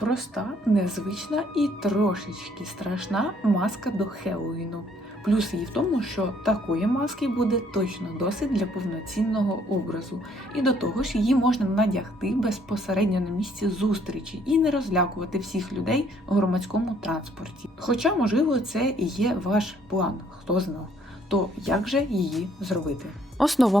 Проста, незвична і трошечки страшна маска до Хеллоуіну. Плюс її в тому, що такої маски буде точно досить для повноцінного образу. І до того ж, її можна надягти безпосередньо на місці зустрічі і не розлякувати всіх людей у громадському транспорті. Хоча, можливо, це і є ваш план, хто знає. То як же її зробити? Основа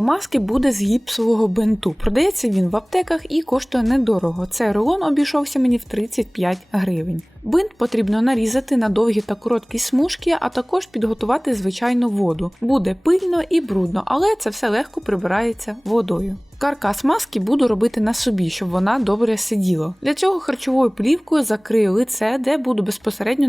маски буде з гіпсового бинту. Продається він в аптеках і коштує недорого. Цей рулон обійшовся мені в 35 гривень. Бинт потрібно нарізати на довгі та короткі смужки, а також підготувати звичайну воду. Буде пильно і брудно, але це все легко прибирається водою. Каркас маски буду робити на собі, щоб вона добре сиділа. Для цього харчовою плівкою закрию лице, де буду безпосередньо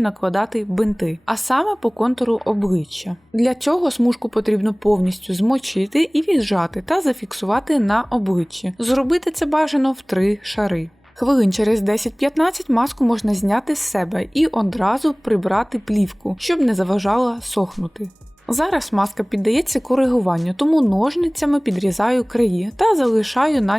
накладати бинти, а саме по контуру обличчя. Для цього смужку потрібно повністю змочити і віджати та зафіксувати на обличчі. Зробити це бажано в три шари. Хвилин через 10-15 маску можна зняти з себе і одразу прибрати плівку, щоб не заважала сохнути. Зараз маска піддається коригуванню, тому ножницями підрізаю краї та залишаю на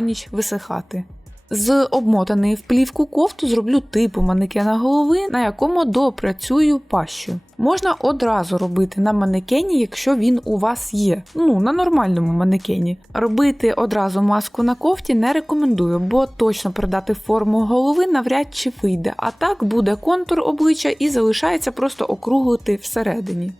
ніч висихати. З обмотаної в плівку кофту зроблю типу манекена голови, на якому допрацюю пащу. Можна одразу робити на манекені, якщо він у вас є. Ну, на нормальному манекені. Робити одразу маску на кофті не рекомендую, бо точно придати форму голови навряд чи вийде, а так буде контур обличчя і залишається просто округлити всередині.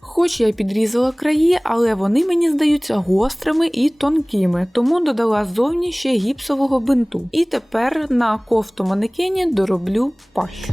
Хоч я й підрізала краї, але вони мені здаються гострими і тонкими, тому додала ззовні ще гіпсового бинту. І тепер на кофту манекені дороблю пащу.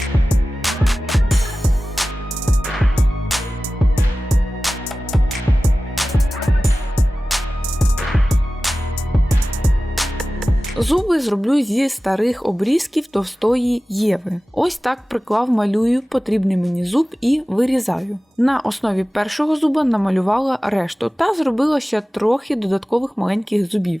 Зуби зроблю зі старих обрізків товстої Єви. Ось так приклав малюю потрібний мені зуб і вирізаю. На основі першого зуба намалювала решту та зробила ще трохи додаткових маленьких зубів.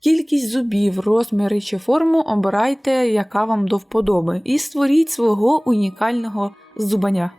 Кількість зубів, розміри чи форму обирайте, яка вам до вподоби, і створіть свого унікального зубаня.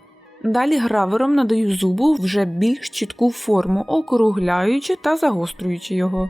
Далі гравером надаю зубу вже більш чітку форму, округляючи та загострюючи його.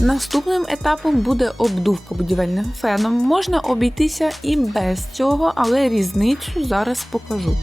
Наступним етапом буде обдувка будівельним феном. Можна обійтися і без цього, але різницю зараз покажу.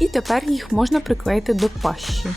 І тепер їх можна приклеїти до пащі.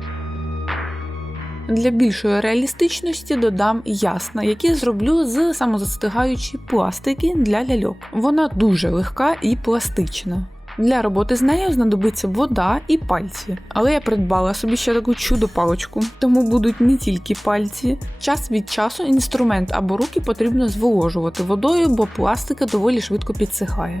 Для більшої реалістичності додам ясна, які зроблю з самозастигаючої пластики для ляльок. Вона дуже легка і пластична. Для роботи з нею знадобиться вода і пальці, але я придбала собі ще таку чудо-паличку, тому будуть не тільки пальці. Час від часу інструмент або руки потрібно зволожувати водою, бо пластика доволі швидко підсихає.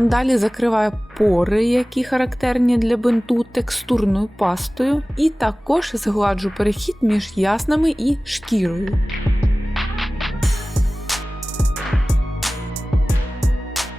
Далі закриваю пори, які характерні для бинту текстурною пастою, і також згладжу перехід між яснами і шкірою.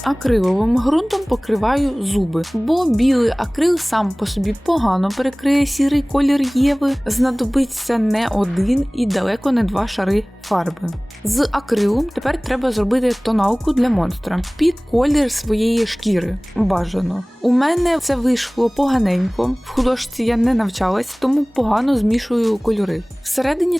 Акриловим ґрунтом покриваю зуби, бо білий акрил сам по собі погано перекриє сірий колір Єви. Знадобиться не один і далеко не два шари фарби. З акрилом тепер треба зробити тоналку для монстра під колір своєї шкіри. Бажано. У мене це вийшло поганенько. В художці я не навчалась, тому погано змішую кольори. Всередині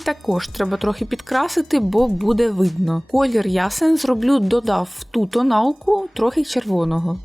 також треба трохи підкрасити, бо буде видно. Колір ясен зроблю, додав в ту тоналку трохи червоного.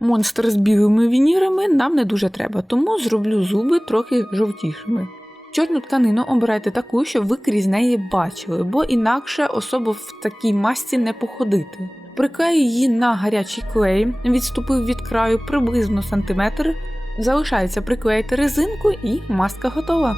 Монстр з білими вінірами нам не дуже треба, тому зроблю зуби трохи жовтішими. Чорну тканину обирайте таку, щоб ви крізь неї бачили, бо інакше особо в такій масці не походити. Приклею її на гарячий клей, відступив від краю приблизно сантиметр. Залишається приклеїти резинку і маска готова.